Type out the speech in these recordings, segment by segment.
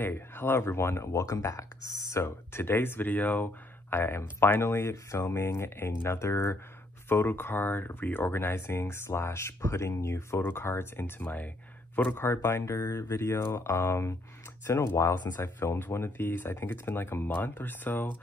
Okay, hello everyone, welcome back. So today's video, I am finally filming another photo card reorganizing slash putting new photo cards into my photo card binder video. Um, it's been a while since I filmed one of these. I think it's been like a month or so.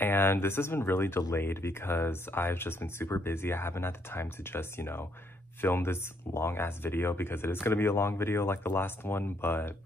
And this has been really delayed because I've just been super busy. I haven't had the time to just, you know, film this long ass video because it is going to be a long video like the last one, but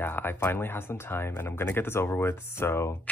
yeah, I finally have some time and I'm gonna get this over with. So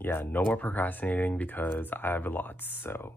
yeah, no more procrastinating because I have a lot. So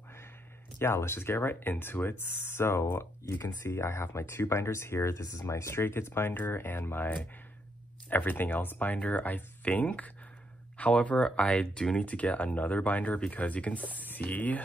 yeah, let's just get right into it. So you can see I have my two binders here. This is my Stray Kids binder and my everything else binder, I think. However, I do need to get another binder because you can see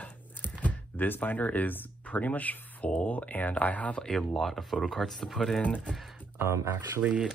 this binder is pretty much full and I have a lot of photo cards to put in. Um, actually,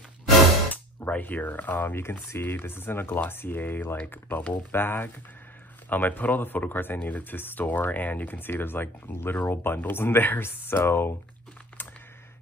right here. Um, you can see this is in a Glossier like bubble bag. Um, I put all the photo cards I needed to store and you can see there's like literal bundles in there. So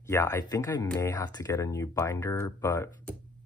yeah, I think I may have to get a new binder, but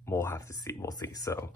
we'll have to see, we'll see. So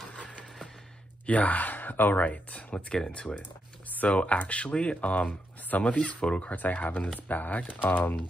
yeah, all right, let's get into it. So actually, um, some of these photo cards I have in this bag, um,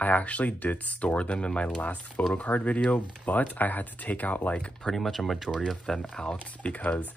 I actually did store them in my last photo card video, but I had to take out like pretty much a majority of them out because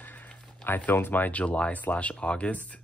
I filmed my July slash August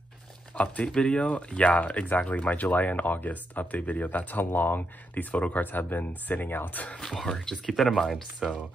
update video. Yeah, exactly, my July and August update video. That's how long these photo cards have been sitting out for. Just keep that in mind. So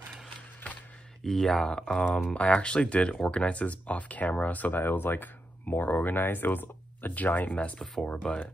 yeah, um, I actually did organize this off camera so that it was like more organized. It was a giant mess before, but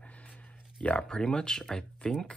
yeah, pretty much I think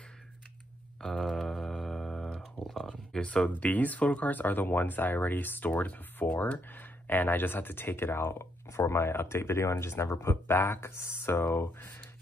uh, hold on. Okay, so these photo cards are the ones I already stored before and I just had to take it out for my update video and just never put back. So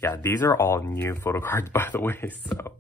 yeah, these are all new photo cards by the way, so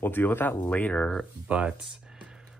we'll deal with that later. But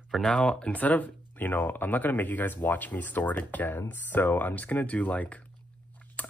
for now, instead of, you know, I'm not gonna make you guys watch me store it again. So I'm just gonna do like,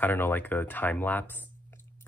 I don't know, like a time lapse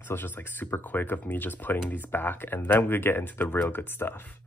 so it's just like super quick of me just putting these back and then we get into the real good stuff.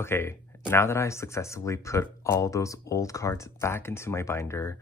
Okay, now that I successfully put all those old cards back into my binder,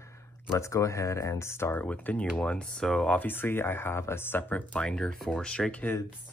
let's go ahead and start with the new ones. So obviously I have a separate binder for Stray Kids.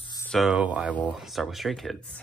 So I will start with Stray Kids.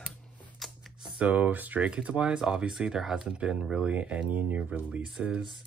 So Stray Kids wise, obviously there hasn't been really any new releases.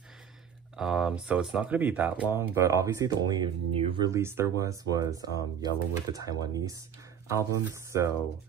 Um, so it's not going to be that long, but obviously the only new release there was was um, with the Taiwanese album. So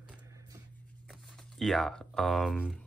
yeah, um,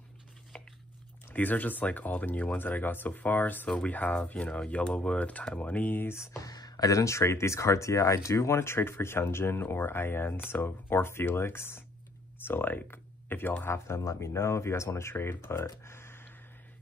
these are just like all the new ones that I got so far. So we have, you know, Yellowwood, Taiwanese. I didn't trade these cards yet. I do want to trade for Hyunjin or IN, so, or Felix. So like, if y'all have them, let me know if you guys want to trade, but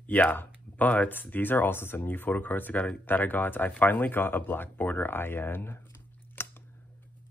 yeah. But these are also some new photo cards that I got. I finally got a black border IN.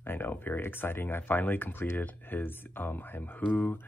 I know, very exciting. I finally completed his um, I Am Who.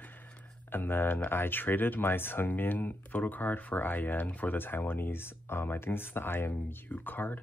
And then I traded my Seungmin photo card for IN for the Taiwanese, um, I think this is the IMU card.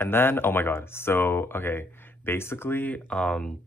And then, oh my god, so, okay, basically, um,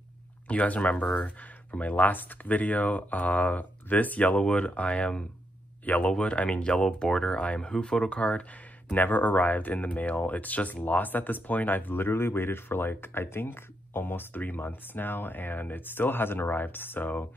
you guys remember from my last video, uh, this Yellowwood I am, Yellowwood, I mean Yellow Border I am Who photo card never arrived in the mail. It's just lost at this point. I've literally waited for like, I think almost three months now and it still hasn't arrived. So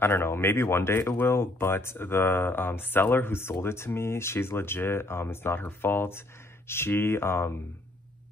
I don't know, maybe one day it will, but the um, seller who sold it to me, she's legit. Um, it's not her fault. She um,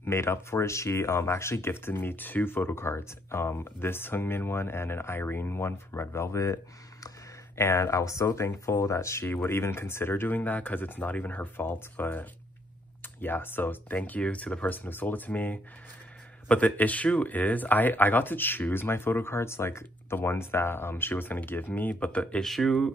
made up for it. She um, actually gifted me two photo cards, um, this Seungmin one and an Irene one from Red Velvet. And I was so thankful that she would even consider doing that because it's not even her fault. But yeah, so thank you to the person who sold it to me. But the issue is I, I got to choose my photo cards, like the ones that um, she was gonna give me. But the issue,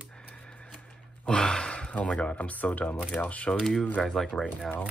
oh my God, I'm so dumb. Okay, I'll show you guys like right now.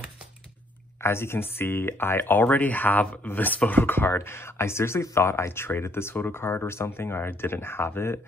as you can see, I already have this photo card. I seriously thought I traded this photo card or something, or I didn't have it.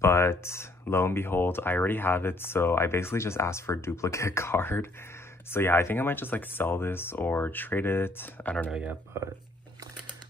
But lo and behold, I already have it. So I basically just asked for a duplicate card. So yeah, I think I might just like sell this or trade it. I don't know yet, but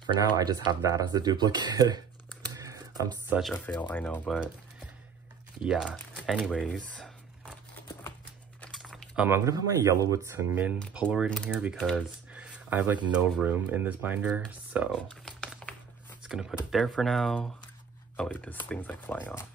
for now, I just have that as a duplicate. I'm such a fail, I know, but yeah. Anyways, um, I'm gonna put my Yellowwood Seungmin Polaroid in here because I have like no room in this binder. So just gonna put it there for now. Oh wait, this thing's like flying off.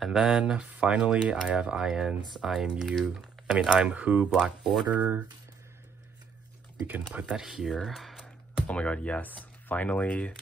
And then finally I have IN's IMU, I mean I'm Who Black Border. We can put that here. Oh my god, yes. Finally.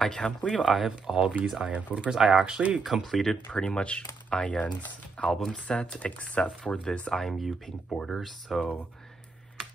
I can't believe I have all these IN photographs. I actually completed pretty much IN's album set except for this IMU pink border. So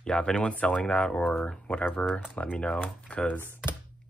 yeah, if anyone's selling that or whatever, let me know because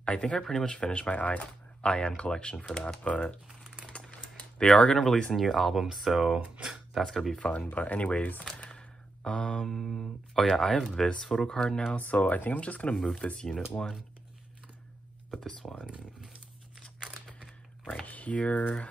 I think I pretty much finished my I IN collection for that, but they are going to release a new album, so that's going to be fun. But anyways, um, oh yeah, I have this photo card now, so I think I'm just to move this unit one. Put this one right here.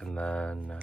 And then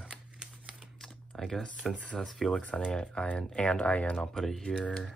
I guess since this has Felix and IN, and I IN, I'll put it here.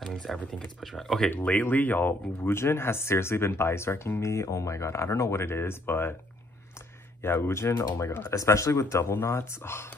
That means everything gets pushed back. Okay, lately, y'all, Woojin has seriously been bias wrecking me. Oh my god, I don't know what it is, but yeah, Woojin, oh my god. Especially with double knots, oh,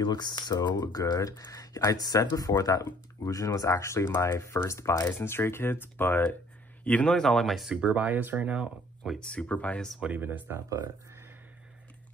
he looks so good. I'd said before that Woojin was actually my first bias in Stray Kids, but even though he's not like my super bias right now, wait, super bias? What even is that? But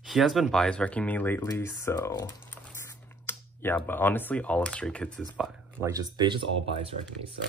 he has been bias wrecking me lately, so yeah, but honestly, all of Stray Kids is bias. Like, just they just all bias wreck me, so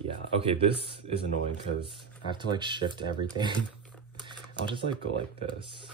yeah. Okay, this is annoying because I have to like shift everything. I'll just like go like this.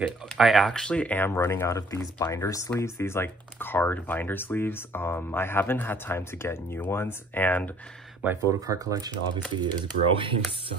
Okay, I actually am running out of these binder sleeves, these like card binder sleeves. Um, I haven't had time to get new ones and my photo card collection obviously is growing, so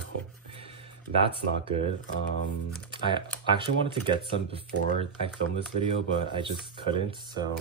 that's not good. Um, I actually wanted to get some before I filmed this video, but I just couldn't, so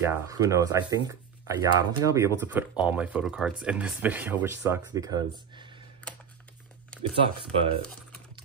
yeah, who knows. I think, yeah, I don't think I'll be able to put all my photo cards in this video, which sucks because it sucks, but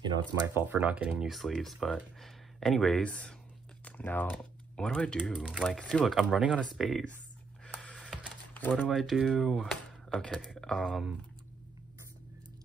you know, it's my fault for not getting new sleeves. But anyways, now what do I do? Like, see, look, I'm running out of space. What do I do? Okay, um,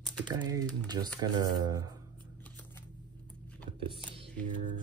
I think I'm just gonna put this here.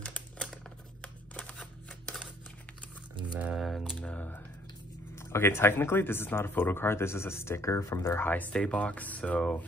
And then, uh, okay, technically this is not a photo card. This is a sticker from their Hi-STAY box. So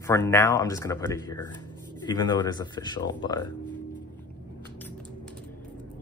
for now, I'm just gonna put it here even though it is official, but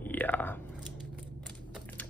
yeah.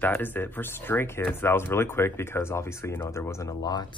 That is it for Stray Kids. That was really quick because obviously, you know, there wasn't a lot.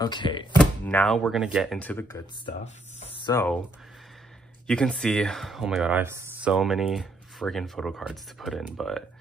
Okay, now we're gonna get into the good stuff. So, you can see, oh my god, I have so many friggin' photo cards to put in, but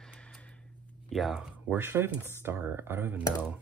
yeah, where should I even start? I don't even know.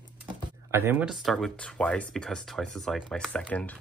I think I'm gonna start with Twice because Twice is like my second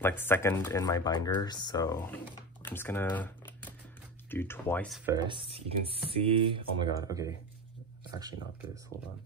like second in my binder. So I'm just gonna do twice first. You can see, oh my God, okay. Actually not this, hold on.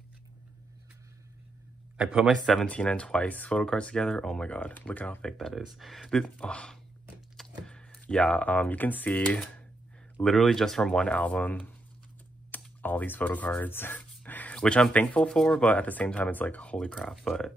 I put my 17 and twice photo cards together. Oh my God, look how thick that is. This, oh. Yeah, um, you can see literally just from one album, all these photo cards, which I'm thankful for, but at the same time, it's like, holy crap. But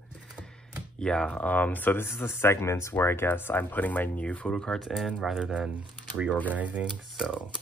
yeah, um, so this is the segments where I guess I'm putting my new photo cards in rather than reorganizing. So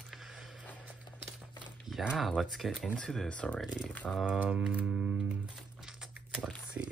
yeah, let's get into this already. Um, let's see.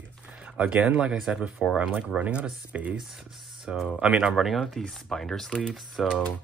Again, like I said before, I'm like running out of space. So, I mean, I'm running out of these binder sleeves. So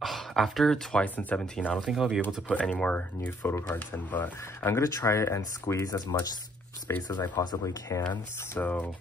after twice in 17, I don't think I'll be able to put any more new photo cards in, but I'm going to try and squeeze as much space as I possibly can. So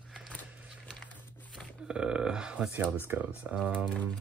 uh, let's see how this goes. Um,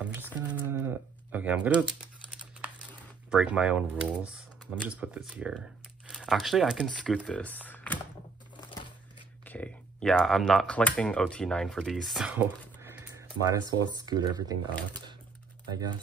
I'm just gonna, okay, I'm gonna break my own rules. Let me just put this here. Actually, I can scoot this. Okay, yeah, I'm not collecting OT9 for these, so might as well scoot everything up, I guess.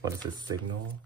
What is this, Signal?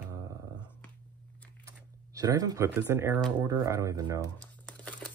Uh, should I even put this in error order? I don't even know.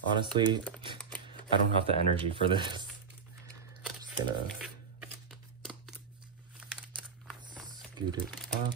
Honestly, I don't have the energy for this. Just gonna scoot it up.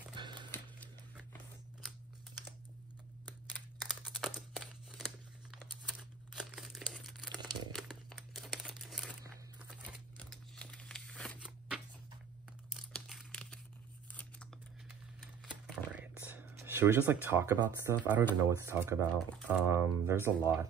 Should we just like talk about stuff? I don't even know what to talk about. Um, there's a lot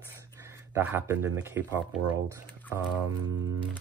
that happened in the K-pop world. Um,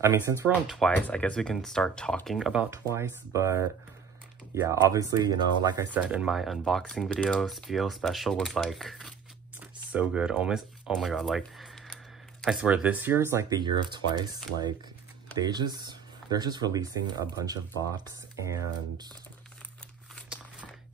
I mean, since we're on Twice, I guess we can start talking about Twice, but yeah, obviously, you know, like I said in my unboxing video, Feel Special was like so good. Almost, oh my god, like, I swear this year is like the year of Twice. Like, they just, they're just releasing a bunch of bops and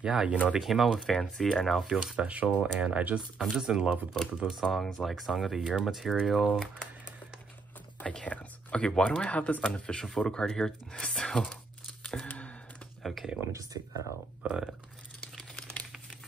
yeah, you know, they came out with Fancy and Now Feel Special, and I just, I'm just in love with both of those songs, like Song of the Year material. I can't. Okay, why do I have this unofficial photo card here? so, okay, let me just take that out, but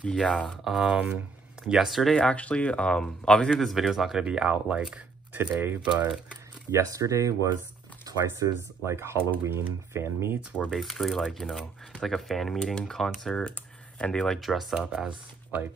yeah, um, yesterday actually, um, obviously this video is not going to be out like today, but yesterday was Twice's like Halloween fan meets where basically like, you know, it's like a fan meeting concert and they like dress up as like,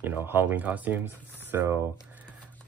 you know, Halloween costumes. So,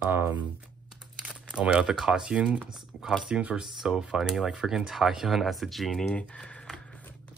um, oh my god, the costumes, costumes were so funny. Like freaking Dahyun as a genie.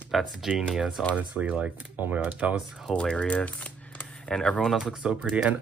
That's genius, honestly. Like, oh my god, that was hilarious. And everyone else looks so pretty. And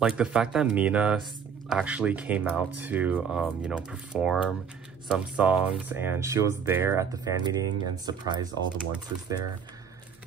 like the fact that Mina actually came out to, um, you know, perform some songs and she was there at the fan meeting and surprised all the onces there.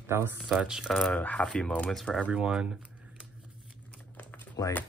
That was such a happy moment for everyone. Like,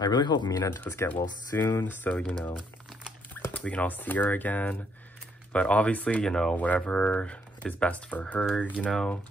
I really hope Mina does get well soon so, you know, we can all see her again. But obviously, you know, whatever is best for her, you know,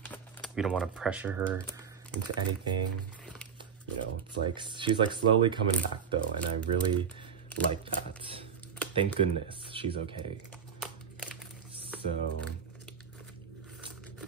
we don't want to pressure her into anything. You know, it's like, she's like slowly coming back though, and I really like that. Thank goodness she's okay. So,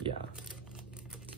yeah.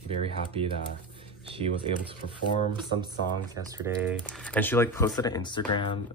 Very happy that she was able to perform some songs yesterday. And she like posted an Instagram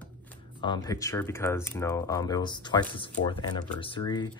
um, picture because, you know, um, it was Twice's fourth anniversary.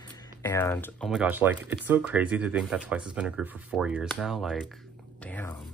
And oh my gosh, like it's so crazy to think that Twice has been a group for four years now. Like, damn.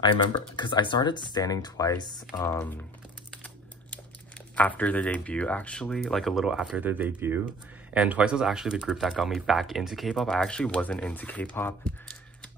I remember, because I started standing Twice um, after their debut actually, like a little after their debut. And Twice was actually the group that got me back into K-pop. I actually wasn't into K-pop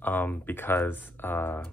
um, because, uh,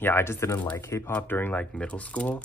yeah, I just didn't like K-pop during like middle school.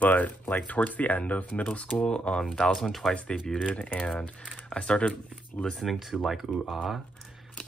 But like towards the end of middle school, um, that was when Twice debuted and I started listening to like Ooh Ah.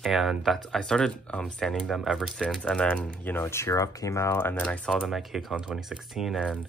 And that's I started um, standing them ever since. And then, you know, Cheer Up came out and then I saw them at KCON 2016 and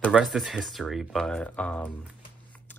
the rest is history, but um,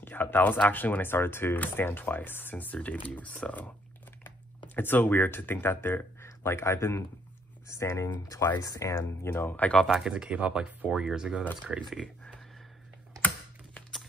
yeah, that was actually when I started to stand twice since their debut. So it's so weird to think that they're like, I've been standing twice and you know, I got back into K-pop like four years ago. That's crazy.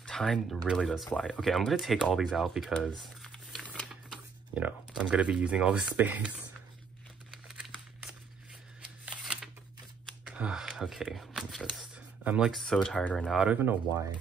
Time really does fly. Okay, I'm gonna take all these out because, you know, I'm gonna be using all this space. okay, just I'm like so tired right now. I don't even know why.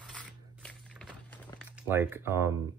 Like, um,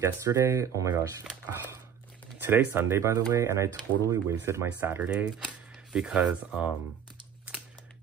yesterday, oh my gosh. Ugh. Today's Sunday, by the way, and I totally wasted my Saturday because, um,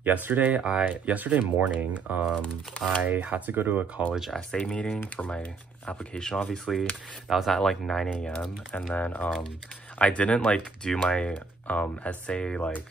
yesterday, I, yesterday morning, um, I had to go to a college essay meeting for my application, obviously. That was at like 9 a.m. And then, um, I didn't like do my, um, essay, like,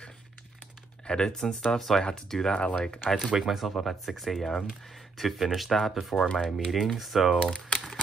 edits and stuff. So I had to do that at like, I had to wake myself up at 6 a.m. to finish that before my meeting. So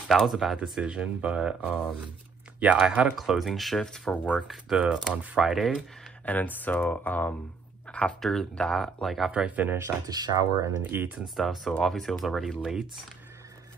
that was a bad decision. But um, yeah, I had a closing shift for work the on Friday. And then so um, after that, like after I finished, I had to shower and then eat and stuff. So obviously it was already late.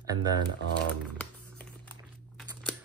And then um,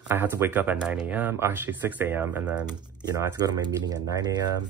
I had to wake up at 9 a.m. actually 6 a.m. and then, you know, I had to go to my meeting at 9 a.m.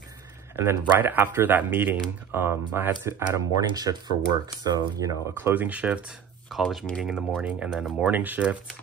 And then right after that meeting, um, I had to add a morning shift for work. So, you know, a closing shift, college meeting in the morning, and then a morning shift.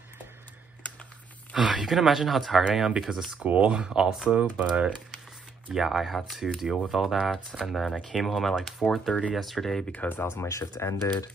you can imagine how tired I am because of school also, but yeah, I had to deal with all that. And then I came home at like 4.30 yesterday because that was when my shift ended.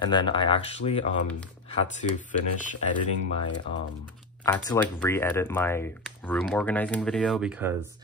And then I actually um, had to finish editing my, um, I had to like re-edit my room organizing video because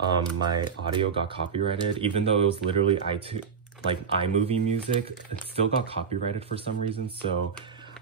um, my audio got copyrighted, even though it was literally iTunes, like iMovie music, it still got copyrighted for some reason. So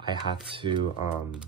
I had to um,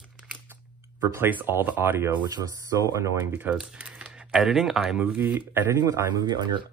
replace all the audio, which was so annoying because editing iMovie, editing with iMovie on your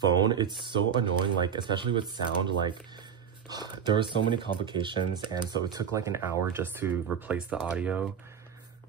phone, it's so annoying, like, especially with sound, like, there were so many complications, and so it took like an hour just to replace the audio.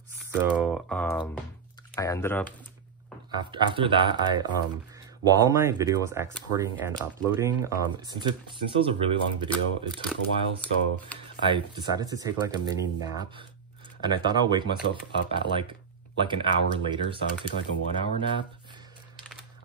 So, um, I ended up, after, after that, I, um, while my video was exporting and uploading, um, since it, since it was a really long video, it took a while, so I decided to take like a mini nap, and I thought I'll wake myself up at like like an hour later, so I would take like a one hour nap.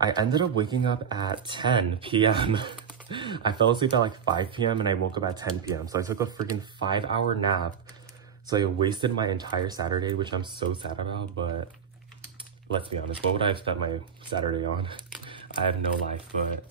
I ended up waking up at 10 p.m. I fell asleep at like 5 p.m. and I woke up at 10 p.m. So I took a freaking five hour nap. So I wasted my entire Saturday, which I'm so sad about, but let's be honest, what would I have spent my Saturday on? I have no life, but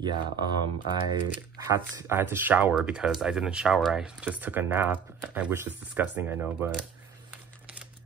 yeah, um, I had to, I had to shower because I didn't shower. I just took a nap, which is disgusting, I know, but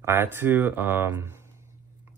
I had to, um,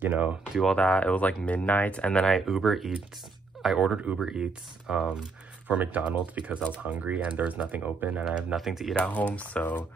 you know, do all that. It was like midnight and then I Uber Eats, I ordered Uber Eats um, for McDonald's because I was hungry and there was nothing open and I have nothing to eat at home. So,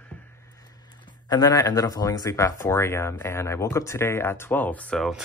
and then I ended up falling asleep at 4 a.m. and I woke up today at 12. So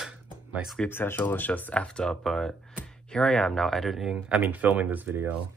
my sleep schedule is just effed up, but here I am now editing, I mean, filming this video.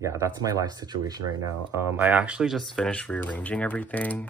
Yeah, that's my life situation right now. Um, I actually just finished rearranging everything.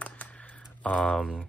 Um,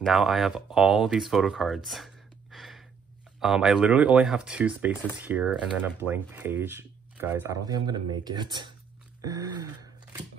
now I have all these photo cards. Um, I literally only have two spaces here and then a blank page. Guys, I don't think I'm gonna make it.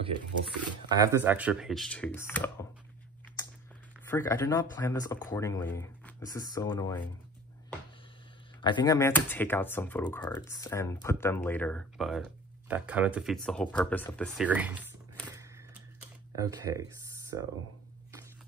okay, we'll see. I have this extra page too, so. Frick, I did not plan this accordingly. This is so annoying. I think I may have to take out some photo cards and put them later, but that kind of defeats the whole purpose of this series. okay, so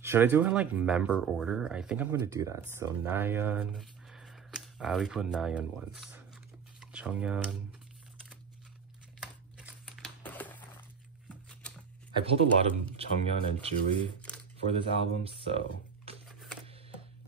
should I do it in like member order? I think I'm gonna do that. So Nayeon, I always put Nayeon once. Jeongyeon. I pulled a lot of Jeongyeon and Tzuyu for this album, so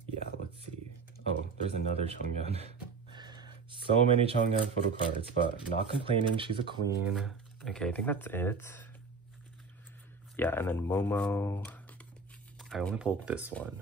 yeah, let's see. Oh, there's another Jeongyeon. so many Jeongyeon photo cards, but not complaining, she's a queen. Okay, I think that's it. Yeah, and then Momo. I only pulled this one.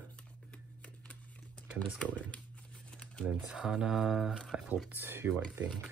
Can this go in? And then Sana, I pulled two, I think.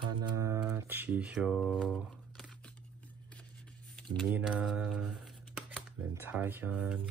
Sana, Jihyo, Mina, then Dahyun,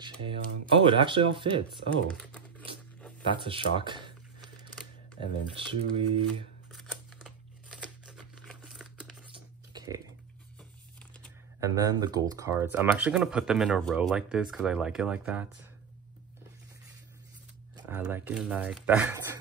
Chaeyoung. Oh, it actually all fits. Oh, that's a shock. And then Tzuyu. Okay. And then the gold cards. I'm actually gonna put them in a row like this because I like it like that. I like it like that.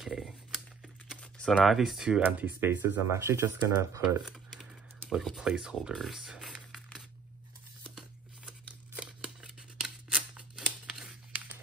okay. So now I have these two empty spaces. I'm actually just gonna put little placeholders.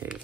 Okay.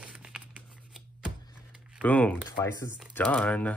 Boom, twice is done.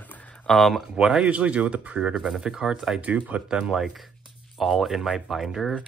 Um, what I usually do with the pre-order benefit cards, I do put them like all in my binder.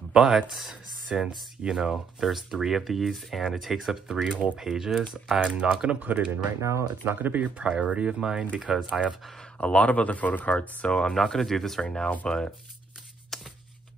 But since, you know, there's three of these and it takes up three whole pages, I'm not going to put it in right now. It's not going to be a priority of mine because I have a lot of other photo cards. So I'm not going to do this right now, but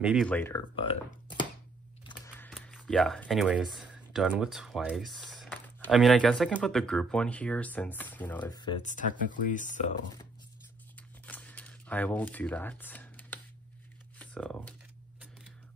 maybe later. But yeah, anyways, done with twice. I mean, I guess I can put the group one here since, you know, it fits technically. So I will do that. So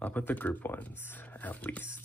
I'll put the group ones at least.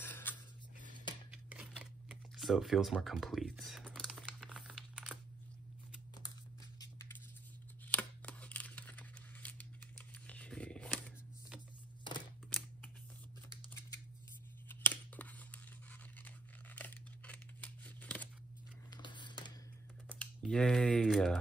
So it feels more complete. Okay. Yay!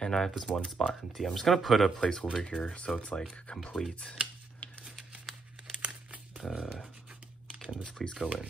And I have this one spot empty. I'm just gonna put a placeholder here so it's like complete. Uh, can this please go in?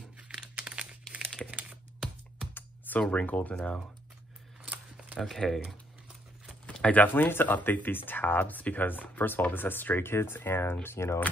Okay. So wrinkled now. Okay. I definitely need to update these tabs because first of all, this has Stray Kids and you know,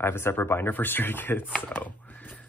I have a separate binder for Stray Kids, so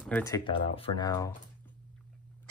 I'm gonna take that out for now.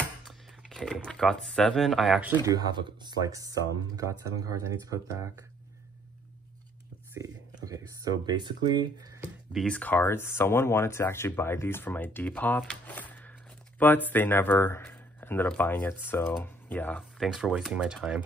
Okay, GOT7. I actually do have a, like some GOT7 cards I need to put back. Let's see. Okay, so basically these cards, someone wanted to actually buy these for my Depop, but they never ended up buying it. So yeah, thanks for wasting my time.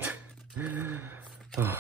oh,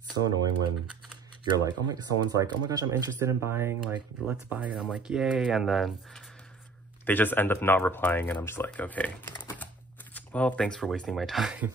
so annoying when you're like, oh my, someone's like, oh my gosh, I'm interested in buying, like, let's buy it. I'm like, yay. And then they just end up not replying and I'm just like, okay, well, thanks for wasting my time.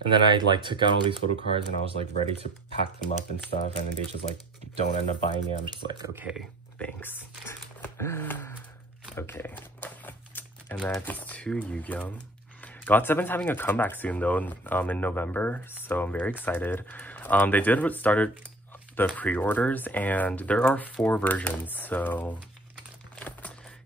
and then I like took out all these photo cards and I was like ready to pack them up and stuff. And then they just like don't end up buying it. I'm just like, okay, thanks. okay. And then I have these two Yugyeom GOT7's having a comeback soon though, um, in November. So I'm very excited. Um, they did started the pre-orders and there are four versions. So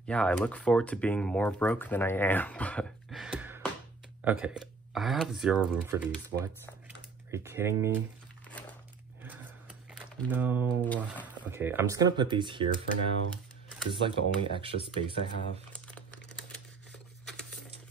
yeah, I look forward to being more broke than I am, but... Okay, I have zero room for these. What? Are you kidding me? No. Okay, I'm just gonna put these here for now. This is like the only extra space I have.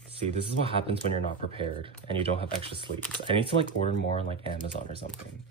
See, this is what happens when you're not prepared and you don't have extra sleeves. I need to like order more on like Amazon or something.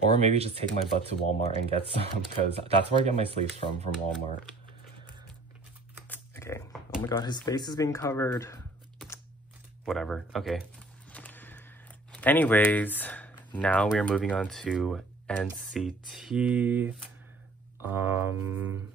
Or maybe just take my butt to Walmart and get some because that's where I get my sleeves from, from Walmart. Okay. Oh my god, his face is being covered. Whatever. Okay. Anyways, now we are moving on to NCT. Um,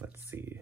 let's see.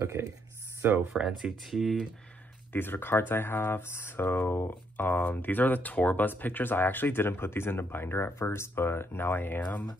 Okay, so for NCT, these are the cards I have. So um, these are the tour bus pictures. I actually didn't put these in the binder at first, but now I am.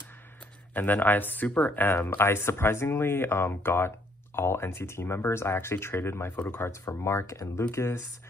And then I have Super M. I surprisingly um, got all NCT members. I actually traded my photo cards for Mark and Lucas.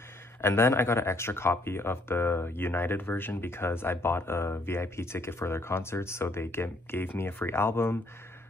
And then I got an extra copy of the United version because I bought a VIP ticket for their concert, So they gave me a free album.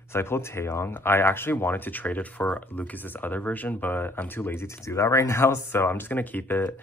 So I pulled Taeyong. I actually wanted to trade it for Lucas's other version, but I'm too lazy to do that right now. So I'm just going to keep it.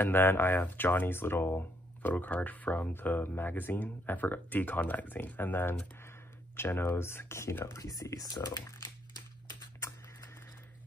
And then I have Johnny's little photo card from the magazine. I forgot, Dicon magazine. And then Jeno's Kino PC. So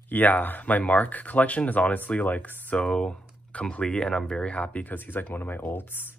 yeah, my Mark collection is honestly like so complete and I'm very happy because he's like one of my ults.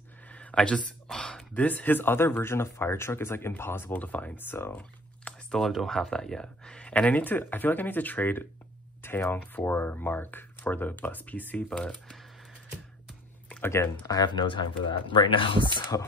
I just, this, his other version of Fire Truck is like impossible to find, so I still don't have that yet. And I need to, I feel like I need to trade Taeyong for Mark for the bus PC, but again, I have no time for that right now, so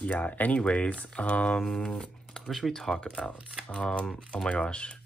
yeah, anyways, um, what should we talk about? Um, oh my gosh.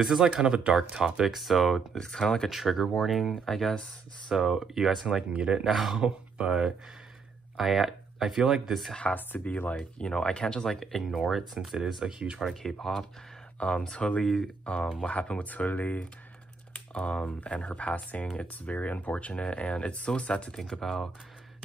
This is like kind of a dark topic, so it's kind of like a trigger warning, I guess. So you guys can like mute it now, but I I feel like this has to be like, you know, I can't just like ignore it since it is a huge part of K-pop. Um, Sulli, um, what happened with Sulli, um, and her passing, it's very unfortunate and it's so sad to think about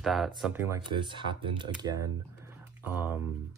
that something like this happened again. Um,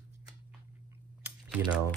you know,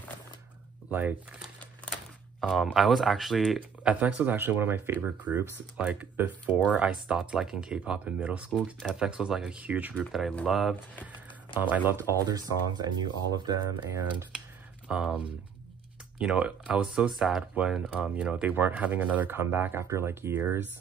like um, I was actually, f(x) was actually one of my favorite groups. Like before I stopped liking K-pop in middle school, f(x) was like a huge group that I loved. Um, I loved all their songs. I knew all of them. And, um, you know, I was so sad when, um, you know, they weren't having another comeback after like years.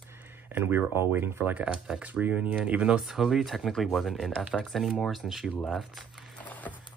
And we were all waiting for like a f(x) reunion. Even though Sulli technically wasn't in f(x) anymore since she left.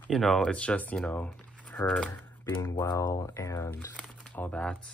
You know, it's just, you know, her being well and all that.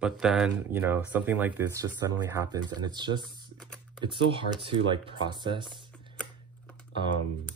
But then, you know, something like this just suddenly happens and it's just, it's so hard to like process. Um,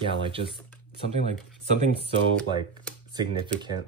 yeah, like just something like, something so like significant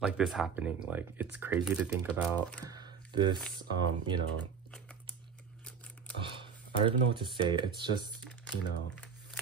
like this happening. Like it's crazy to think about this, um, you know, I don't even know what to say. It's just, you know,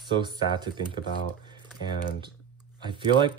so sad to think about. And I feel like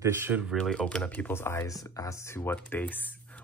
this should really open up people's eyes as to what they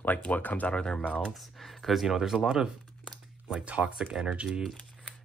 like what comes out of their mouths. Because you know there's a lot of like toxic energy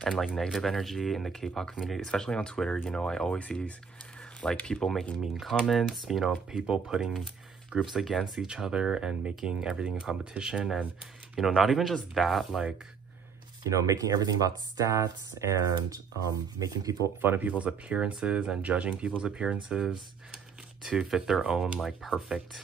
and like negative energy in the k-pop community especially on twitter. You know i always see like people making mean comments you know people putting groups against each other and making everything a competition. And you know not even just that like you know making everything about stats and um, making people fun of people's appearances and judging people's appearances to fit their own like perfect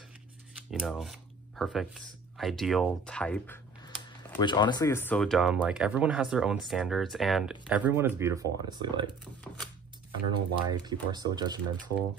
you know perfect ideal type which honestly is so dumb. Like everyone has their own standards and everyone is beautiful, honestly. Like, I don't know why people are so judgmental.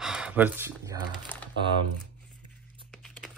But yeah, um,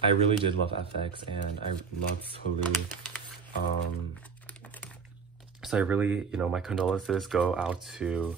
I really did love f(x) and I love Sulli. Um, so I really, you know, my condolences go out to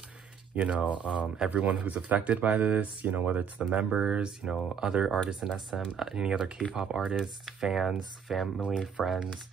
you know, um, everyone who's affected by this, you know, whether it's the members, you know, other artists in SM, any other K-pop artists, fans, family, friends.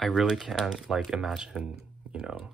I really can't, like, imagine, you know,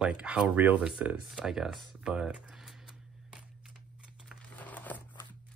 like, how real this is, I guess, but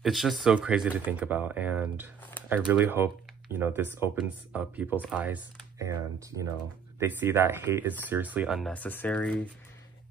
it's just so crazy to think about, and I really hope, you know, this opens up people's eyes and, you know, they see that hate is seriously unnecessary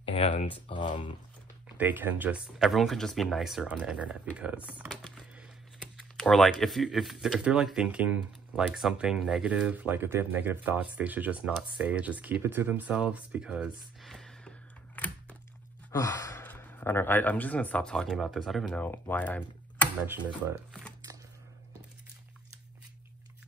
and um, they can just, everyone can just be nicer on the internet because, or like if you, if, if they're like thinking like something negative, like if they have negative thoughts, they should just not say it, just keep it to themselves because, uh, I don't I, I'm just gonna stop talking about this. I don't even know why I mentioned it, but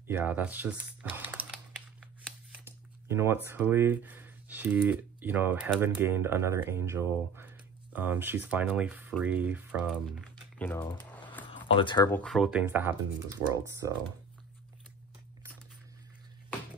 yeah, that's just, uh, you know what, Sulli, she, you know, heaven gained another angel. Um, she's finally free from, you know, all the terrible, cruel things that happen in this world. So,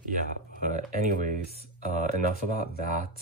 yeah. Anyways, uh, enough about that.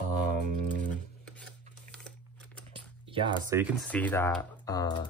Um, yeah, so you can see that uh,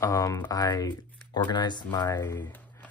um, I organized my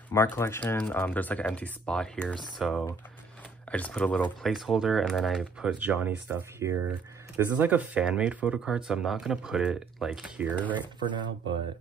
mark collection. Um, there's like an empty spot here, so I just put a little placeholder and then I put Johnny stuff here. This is like a fan-made photo card, so I'm not gonna put it like here right for now, but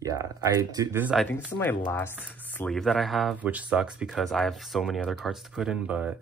yeah, I do this is I think this is my last sleeve that I have, which sucks because I have so many other cards to put in, but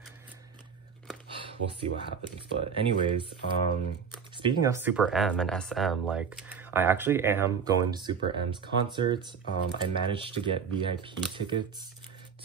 we'll see what happens. But anyways, um speaking of Super M and SM, like I actually am going to Super M's concerts. Um I managed to get VIP tickets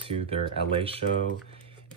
to their LA show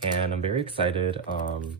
and I'm very excited. Um,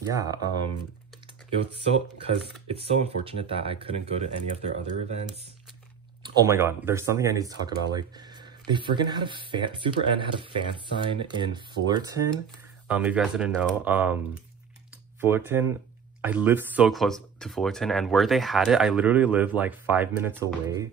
yeah, um, it was so, cause it's so unfortunate that I couldn't go to any of their other events. Oh my God, there's something I need to talk about. Like, they freaking had a fan, Super M had a fan sign in Fullerton. Um, if you guys didn't know, um, Fullerton, I live so close to Fullerton and where they had it, I literally live like five minutes away.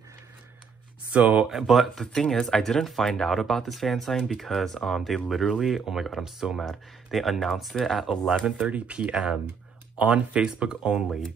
So, but the thing is, I didn't find out about this fan sign because um, they literally, oh my god, I'm so mad. They announced it at 11.30 p.m. on Facebook only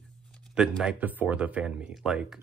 the night before the fan meet. Like,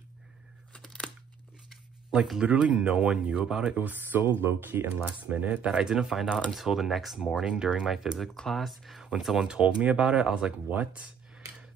like literally no one knew about it. It was so low-key and last minute that I didn't find out until the next morning during my physics class. When someone told me about it, I was like, what?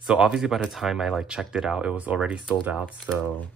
So obviously by the time I like checked it out, it was already sold out. So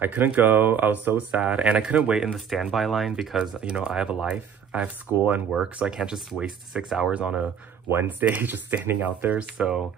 I couldn't go. I was so sad. And I couldn't wait in the standby line because, you know, I have a life. I have school and work, so I can't just waste six hours on a Wednesday just standing out there. So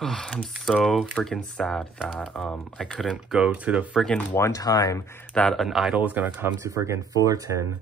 oh, I'm so freaking sad that um, I couldn't go to the freaking one time that an idol is going to come to freaking Fullerton,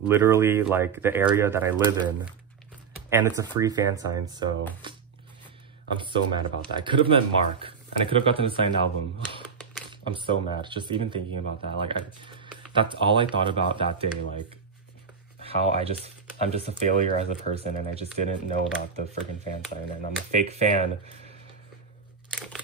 literally like the area that I live in. And it's a free fan sign, so I'm so mad about that. I could have met Mark and I could have gotten a signed album. I'm so mad just even thinking about that. Like I, that's all I thought about that day. Like how I just, I'm just a failure as a person and I just didn't know about the freaking fan sign and I'm a fake fan.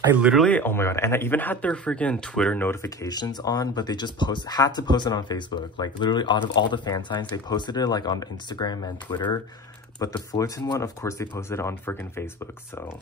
I literally, oh my god, and I even had their freaking Twitter notifications on, but they just post had to post it on Facebook. Like literally out of all the fan signs, they posted it like on Instagram and Twitter. But the Fullerton one, of course, they posted it on freaking Facebook. So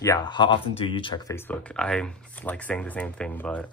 yeah, how often do you check Facebook? I'm like saying the same thing, but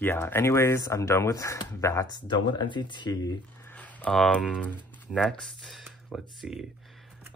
yeah. Anyways, I'm done with that. Done with NCT. Um, next, let's see.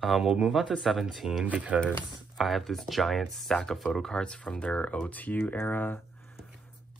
Um, we'll move on to 17 because I have this giant stack of photo cards from their OTU era.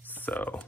So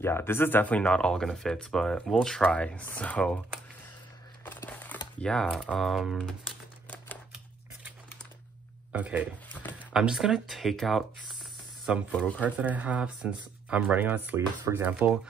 yeah, this is definitely not all gonna fit, but we'll try. So yeah, um, okay. I'm just gonna take out some photo cards that I have since I'm running out of sleeves. For example,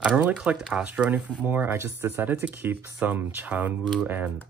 I don't really collect Astro anymore. I just decided to keep some Cha Eunwoo and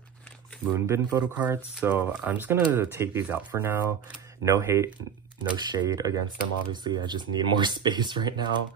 Moonbin photo cards. So I'm just gonna take these out for now. No hate, no shade against them, obviously. I just need more space right now.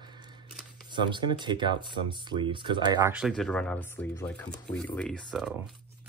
So I'm just gonna take out some sleeves because I actually did run out of sleeves like completely, so.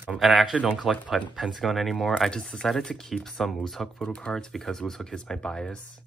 Um, and I actually don't collect Pentagon anymore. I just decided to keep some Wooseok photo cards because Wooseok is my bias.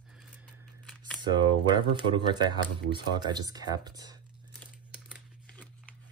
So whatever photo cards I have of Wooseok, I just kept.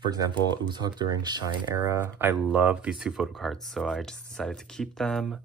For example, Wooseok during Shine era. I love these two photo cards, so I just decided to keep them.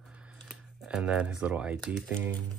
And then his little ID thing.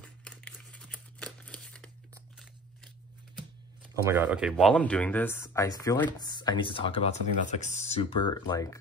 Oh my god, okay, while I'm doing this, I feel like I need to talk about something that's like super like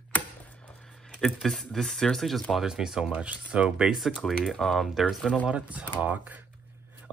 it this this seriously just bothers me so much. So basically, um there's been a lot of talk.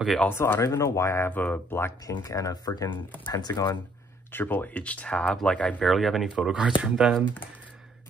Okay, also I don't even know why I have a Blackpink and a freaking Pentagon Triple H tab. Like I barely have any photo cards from them.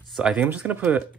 So I think I'm just gonna put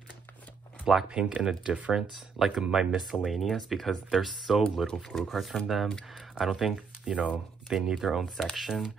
Blackpink in a different, like my miscellaneous because there's so little photo cards from them. I don't think, you know, they need their own section.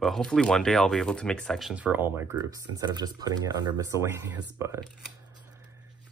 But hopefully one day I'll be able to make sections for all my groups instead of just putting it under miscellaneous. But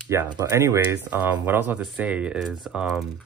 yeah, but anyways, um, what I was about to say is, um,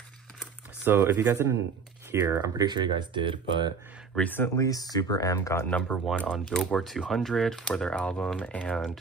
so if you guys didn't hear, I'm pretty sure you guys did, but recently Super M got number one on Billboard 200 for their album. And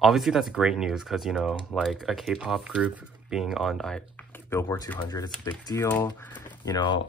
obviously that's great news because, you know, like a K-pop group being on I Billboard 200 is a big deal. You know,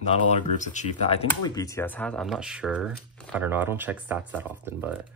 not a lot of groups achieve that. I think only BTS has. I'm not sure. I don't know. I don't check stats that often, but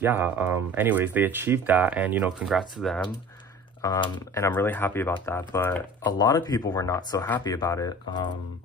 yeah. Um, anyways, they achieved that, and you know, congrats to them. Um, and I'm really happy about that. But a lot of people were not so happy about it. Um,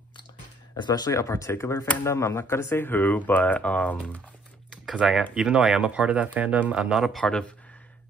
especially a particular fandom. I'm not gonna say who, but um, because I am, even though I am a part of that fandom, I'm not a part of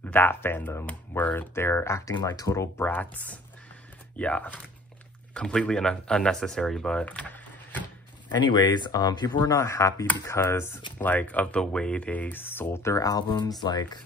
that fandom where they're acting like total brats. Yeah, completely un unnecessary, but anyways, um, people were not happy because like of the way they sold their albums, like,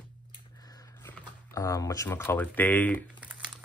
um, whatchamacallit, they,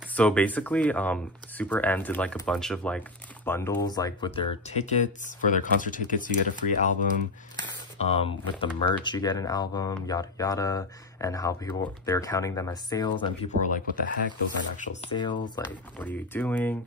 so basically, um, Super M did like a bunch of like bundles, like with their tickets, for their concert tickets, you get a free album, um, with the merch, you get an album, yada yada, and how people, they're counting them as sales, and people were like, what the heck, those aren't actual sales, like, what are you doing?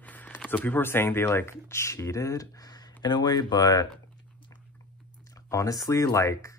So people were saying they like cheated in a way, but honestly, like,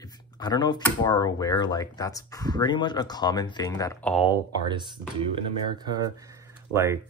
if, I don't know if people are aware, like, that's pretty much a common thing that all artists do in America. Like,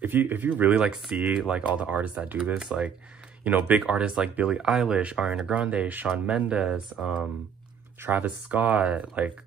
if you if you really like see like all the artists that do this, like, you know, big artists like Billie Eilish, Ariana Grande, Shawn Mendes, um, Travis Scott, like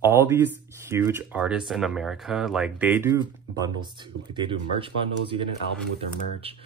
all these huge artists in America, like they do bundles too. Like they do merch bundles. You get an album with their merch,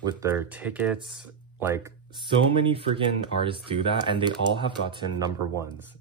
with their tickets. Like so many freaking artists do that and they all have gotten number ones.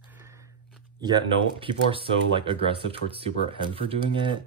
Yet no, people are so like aggressive towards Super M for doing it.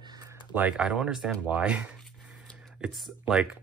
Like I don't understand why. it's like,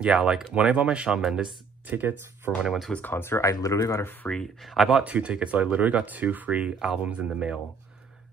yeah, like when I bought my Shawn Mendes tickets for when I went to his concert, I literally got a free, I bought two tickets, so I literally got two free albums in the mail.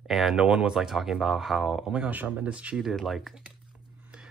And no one was like talking about how, oh my gosh, Shawn Mendes cheated, like,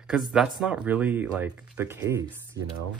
because that's not really like the case, you know?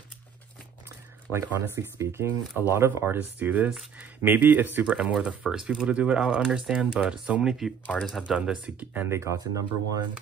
Like, honestly speaking, a lot of artists do this. Maybe if Super M were the first people to do it, I would understand, but so many artists have done this and they got to number one.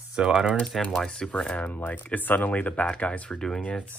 So I don't understand why Super M, like, is suddenly the bad guys for doing it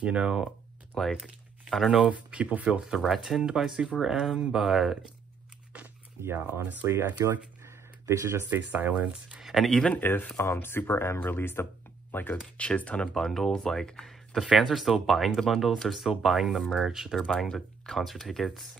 you know, like, I don't know if people feel threatened by Super M, but yeah, honestly, I feel like they should just stay silent. And even if um, Super M released a like a chiz ton of bundles, like the fans are still buying the bundles, they're still buying the merch, they're buying the concert tickets.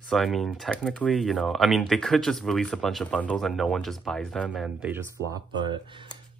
So I mean, technically, you know, I mean, they could just release a bunch of bundles and no one just buys them and they just flop, but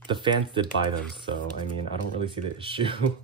the fans did buy them. So I mean, I don't really see the issue.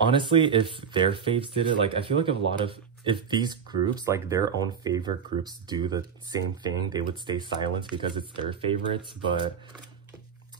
Honestly, if their faves did it, like I feel like if a lot of if these groups, like their own favorite groups do the same thing, they would stay silent because it's their favorites. But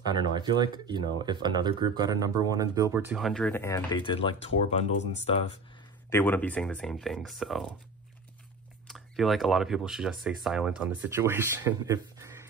I don't know. I feel like, you know, if another group got a number one in the Billboard 200 and they did like tour bundles and stuff, they wouldn't be saying the same thing. So I feel like a lot of people should just stay silent on the situation if,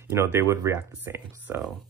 you know, they would react the same. So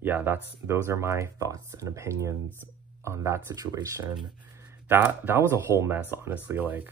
yeah, that's, those are my thoughts and opinions on that situation. That that was a whole mess, honestly. Like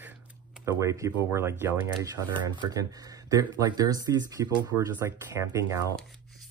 the way people were like yelling at each other and freaking there like there's these people who are just like camping out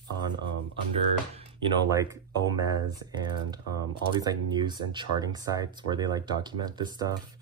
on um under you know like Omes and um all these like news and charting sites where they like document this stuff.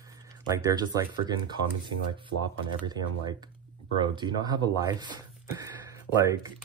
Like they're just like freaking commenting like flop on everything. I'm like bro do you not have a life? Like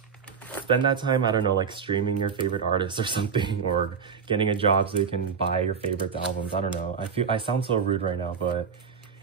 spend that time, I don't know, like streaming your favorite artists or something, or getting a job so you can buy your favorite albums. I don't know. I feel I sound so rude right now, but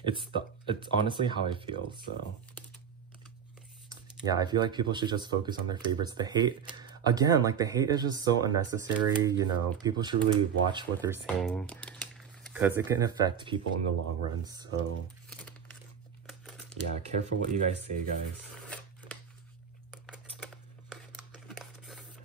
it's the it's honestly how I feel. So yeah, I feel like people should just focus on their favorites. The hate, again, like the hate is just so unnecessary. You know, people should really watch what they're saying because it can affect people in the long run. So yeah, careful what you guys say, guys.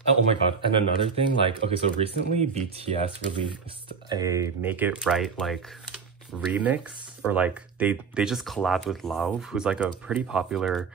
Oh my god, and another thing, like, okay, so recently BTS released a Make It Right, like, remix, or like, they, they just collabed with Lauv, who's like a pretty popular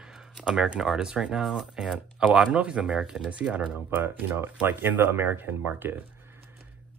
American artist right now, and, oh, I don't know if he's American, is he? I don't know, but, you know, like, in the American market.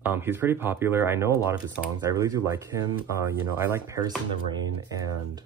Um, he's pretty popular, I know a lot of his songs, I really do like him, uh, you know, I like Paris in the Rain, and,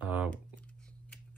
uh,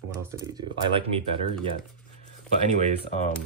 what else did he do? I like Me Better, yet. But anyways, um,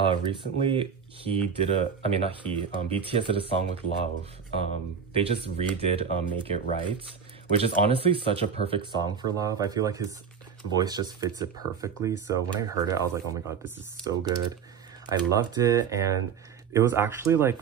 uh, recently, he did a, I mean, not he, um, BTS did a song with Lauv. Um, they just redid um, Make It Right, which is honestly such a perfect song for Lauv. I feel like his voice just fits it perfectly. So when I heard it, I was like, oh my god, this is so good. I loved it, and it was actually like,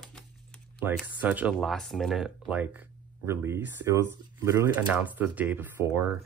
like such a last minute like release. It was literally announced the day before,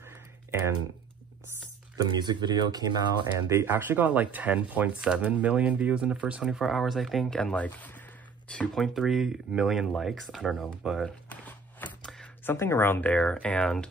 and the music video came out and they actually got like 10.7 million views in the first 24 hours, I think, and like 2.3 million likes. I don't know, but something around there. And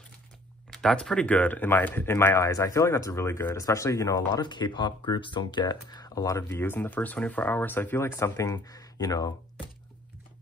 that's pretty good in my in my eyes. I feel like that's really good, especially, you know, a lot of K-pop groups don't get a lot of views in the first 24 hours. So I feel like something, you know,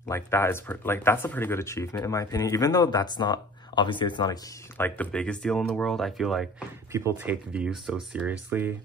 like that is like that's a pretty good achievement in my opinion, even though that's not obviously it's not a, like the biggest deal in the world. I feel like people take views so seriously.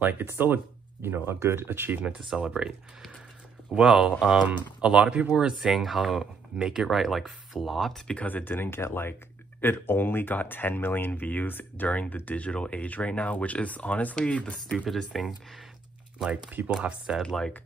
Like it's still a, you know, a good achievement to celebrate. Well, um, a lot of people were saying how Make It Right like flopped because it didn't get like, it only got 10 million views during the digital age right now, which is honestly the stupidest thing like people have said like,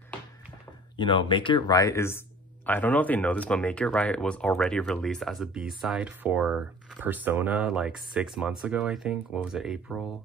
you know, Make It Right is I don't know if they know this, but Make It Right was already released as a B-side for Persona like six months ago, I think. What was it, April?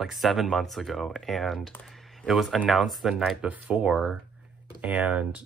Like seven months ago. And it was announced the night before. And,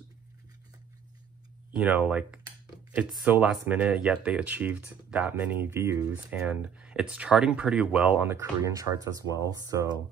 you know, like it's so last minute, yet they achieved that many views. And it's charting pretty well on the Korean charts as well. So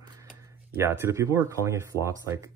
yeah, to the people who are calling it flops, like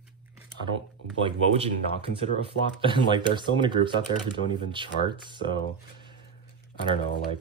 I don't, like, what would you not consider a flop? then? like, there's so many groups out there who don't even chart, so I don't know, like,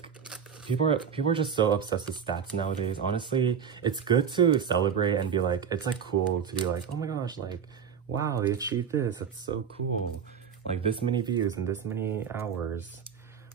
people are, people are just so obsessed with stats nowadays. Honestly, it's good to celebrate and be like, it's like cool to be like, oh my gosh, like, wow, they achieved this, that's so cool. Like, this many views in this many hours.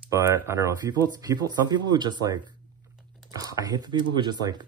But I don't know, people, people, some people who just like, ugh, I hate the people who just like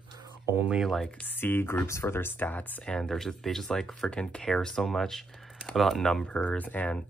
only like see groups for their stats and they're just they just like freaking care so much about numbers. And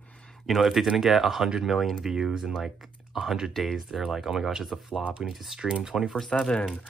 you know if they didn't get 100 million views in like 100 days they're like oh my gosh it's a flop. We need to stream 24 7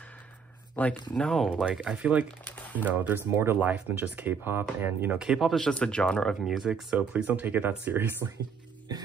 like no. Like i feel like you know there's more to life than just k-pop. And you know k-pop is just a genre of music so please don't take it that seriously.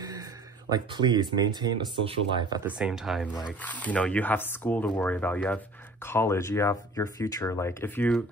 Like please maintain a social life at the same time. Like you know you have school to worry about. You have college, you have your future. Like if you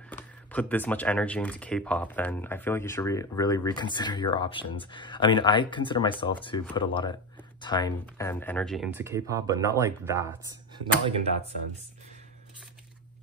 put this much energy into K-pop, then I feel like you should re really reconsider your options. I mean, I consider myself to put a lot of time and energy into K-pop, but not like that. Not like in that sense.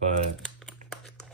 But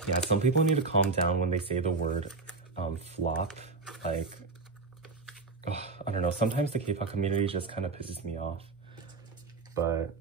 yeah, some people need to calm down when they say the word um, flop. Like, oh, I don't know. Sometimes the K-pop community just kind of pisses me off. but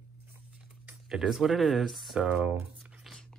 it is what it is. So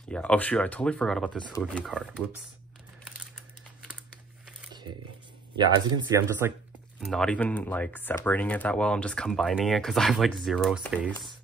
yeah. Oh shoot, I totally forgot about this Hoogie card. Whoops. Okay. Yeah, as you can see, I'm just like not even like separating it that well. I'm just combining it because I have like zero space.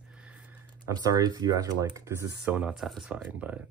I'm sorry if you guys are like, this is so not satisfying, but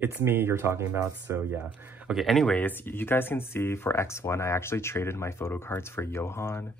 it's me you're talking about, so yeah. Okay, anyways, you guys can see for X1, I actually traded my photo cards for Yohan.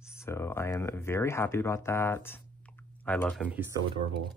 So I am very happy about that. I love him, he's so adorable.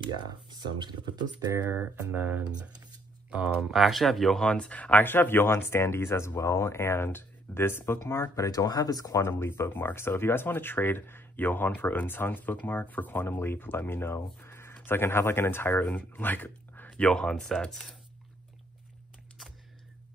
Yeah, so I'm just gonna put those there, and then um, I actually have Yohan's, I actually have Yohan standees as well, and this bookmark, but I don't have his Quantum Leap bookmark. So if you guys want to trade Yohan for Eunsang's bookmark for Quantum Leap, let me know. So I can have like an entire like Yohan set.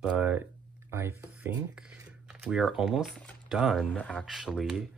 But I think we are almost done actually.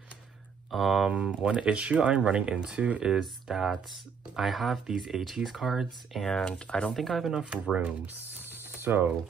Um, one issue I'm running into is that I have these ATEEZ cards and I don't think I have enough room. So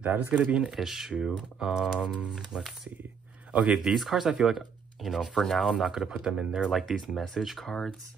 that is going to be an issue. Um, let's see. Okay, these cards I feel like, you know, for now I'm not going to put them in there. Like these message cards.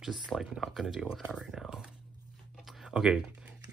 Just like not going to deal with that right now. Okay,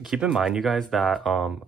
keep in mind you guys that um,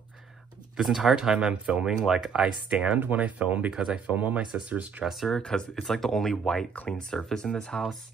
this entire time I'm filming, like I stand when I film because I film on my sister's dresser because it's like the only white clean surface in this house.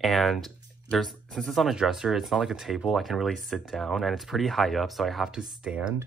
And there's, since it's on a dresser, it's not like a table, I can really sit down and it's pretty high up. So I have to stand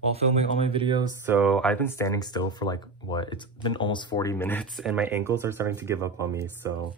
while filming all my videos. So I've been standing still for like, what, it's been almost 40 minutes and my ankles are starting to give up on me. So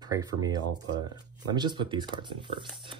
pray for me, I'll put, let me just put these cards in first.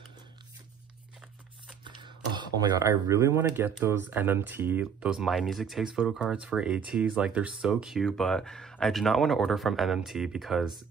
Oh, oh, my god, I really want to get those MMT, those My Music Taste photo cards for ATEEZ. Like, they're so cute, but I do not want to order from MMT because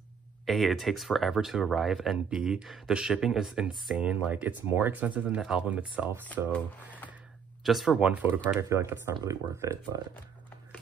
A, it takes forever to arrive, and B, the shipping is insane. Like, it's more expensive than the album itself, so just for one photo card, I feel like that's not really worth it, but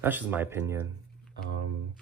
that's just my opinion. Um,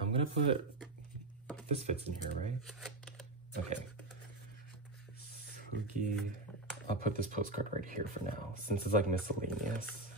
I'm gonna put, this fits in here, right? Okay. Sugi. I'll put this postcard right here for now, since it's like miscellaneous.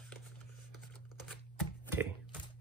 Okay.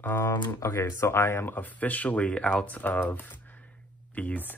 Um, okay, so I am officially out of these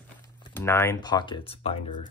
nine pockets binder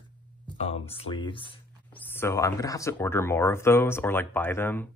um, sleeves. So I'm gonna have to order more of those or like buy them.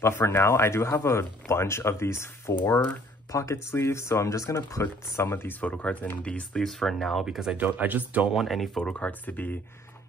But for now, I do have a bunch of these four pocket sleeves. So I'm just gonna put some of these photo cards in these sleeves for now because I don't, I just don't want any photo cards to be,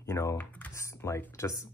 you know, like just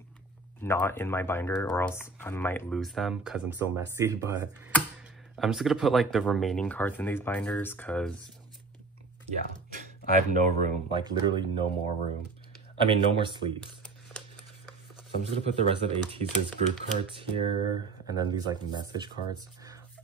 not in my binder or else I might lose them because I'm so messy. But I'm just gonna put like the remaining cards in these binders because yeah, I have no room, like literally no more room. I mean, no more sleeves. So I'm just gonna put the rest of ATEEZ's group cards here and then these like message cards.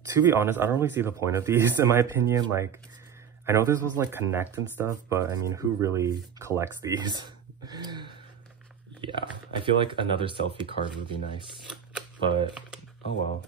To be honest, I don't really see the point of these in my opinion. Like, I know this was like connect and stuff, but I mean, who really collects these? yeah, I feel like another selfie card would be nice, but oh well.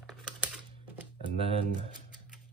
And then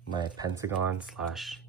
my Pentagon slash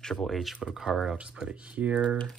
Triple H photo card, I'll just put it here.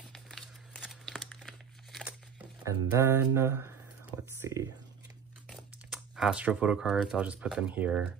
And then, let's see, Astro photo cards, I'll just put them here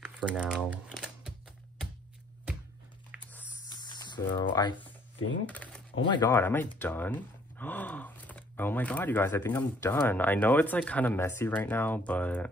for now. So I think, oh my god, am I done? Oh my god, you guys, I think I'm done. I know it's like kind of messy right now, but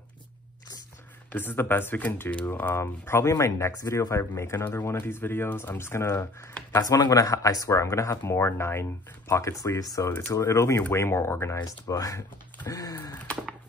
this is the best we can do. Um, probably in my next video, if I make another one of these videos, I'm just gonna, that's when I'm gonna, I swear, I'm gonna have more nine pocket sleeves, so it's, it'll be way more organized, but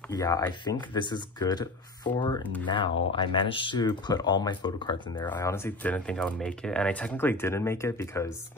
yeah, I think this is good for now. I managed to put all my photo cards in there. I honestly didn't think I would make it, and I technically didn't make it because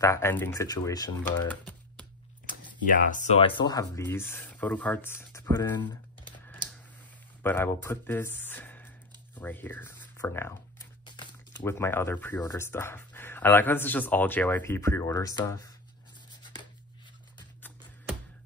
that ending situation, but yeah, so I still have these photo cards to put in, but I will put this right here for now with my other pre-order stuff. I like how this is just all JYP pre-order stuff.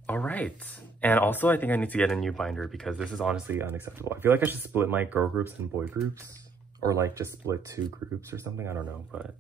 All right. And also I think I need to get a new binder because this is honestly unacceptable. I feel like I should split my girl groups and boy groups or like just split two groups or something. I don't know, but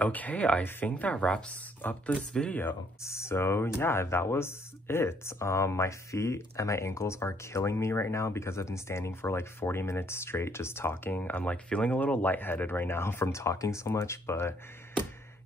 Okay, I think that wraps up this video. So yeah, that was it. Um, my feet and my ankles are killing me right now because I've been standing for like 40 minutes straight just talking. I'm like feeling a little lightheaded right now from talking so much, but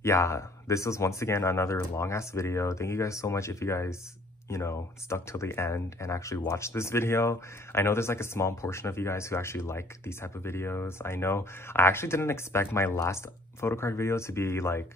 yeah, this was once again another long ass video. Thank you guys so much if you guys you know, stuck till the end and actually watched this video. I know there's like a small portion of you guys who actually like these type of videos. I know I actually didn't expect my last photocard video to be like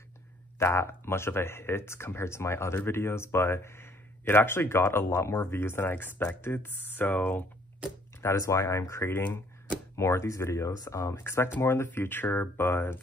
that much of a hit compared to my other videos, but it actually got a lot more views than I expected. So that is why I'm creating more of these videos. Um, expect more in the future, but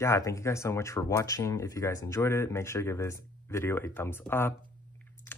yeah, thank you guys so much for watching. If you guys enjoyed it, make sure to give this video a thumbs up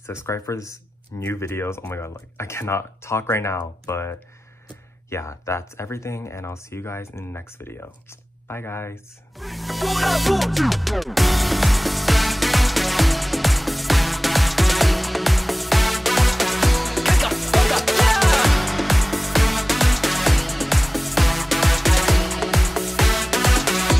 subscribe for this new videos. Oh my god, like I cannot talk right now, but yeah, that's everything and I'll see you guys in the next video. Bye guys.